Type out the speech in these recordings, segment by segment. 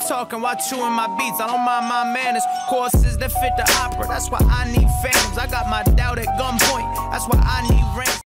talking while chewing my beats. I don't mind my manners. Courses that fit the opera. That's why I need fans. I got my doubt at gunpoint. That's why I need rent.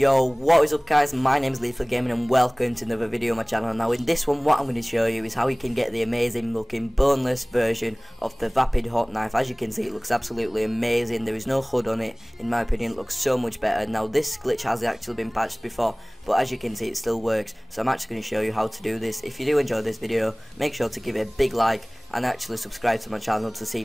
Yo, what is up guys, my name is Lethal Gaming and welcome to another video on my channel. Now in this one what I'm going to show you is how you can get the amazing looking boneless version of the Vapid Hot Knife. As you can see it looks absolutely amazing, there is no hood on it, in my opinion it looks so much better. Now this glitch has actually been patched before, but as you can see it still works, so I'm actually going to show you how to do this. If you do enjoy this video, make sure to give it a big like and actually subscribe to my channel to see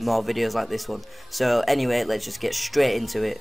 more videos like this one. So anyway, let's just get straight into it.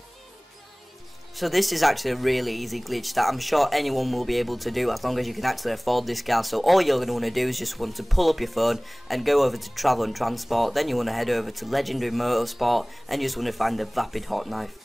So this is actually a really easy glitch that I'm sure anyone will be able to do as long as you can actually afford this car. So all you're going to want to do is just want to pull up your phone and go over to travel and transport. Then you want to head over to Legendary Motorsport and you just want to find the Vapid Hot Knife.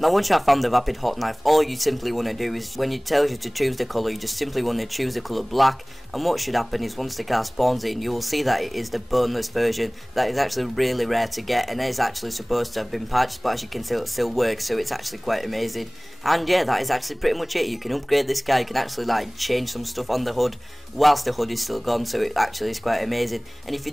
Now once you have found the Vapid Hot Knife, all you simply want to do is, when it tells you to choose the colour, you just simply want to choose the colour black, and what should happen is once the car spawns in, you will see that it is the boneless version, that is actually really rare to get, and it is actually supposed to have been patched, but as you can see it still works, so it's actually quite amazing. And yeah, that is actually pretty much it, you can upgrade this car, you can actually like change some stuff on the hood, whilst the hood is still gone, so it actually is quite amazing. And if you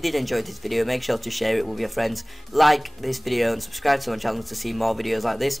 did enjoy this video, make sure to share it with your friends, like this video, and subscribe to my channel to see more videos like this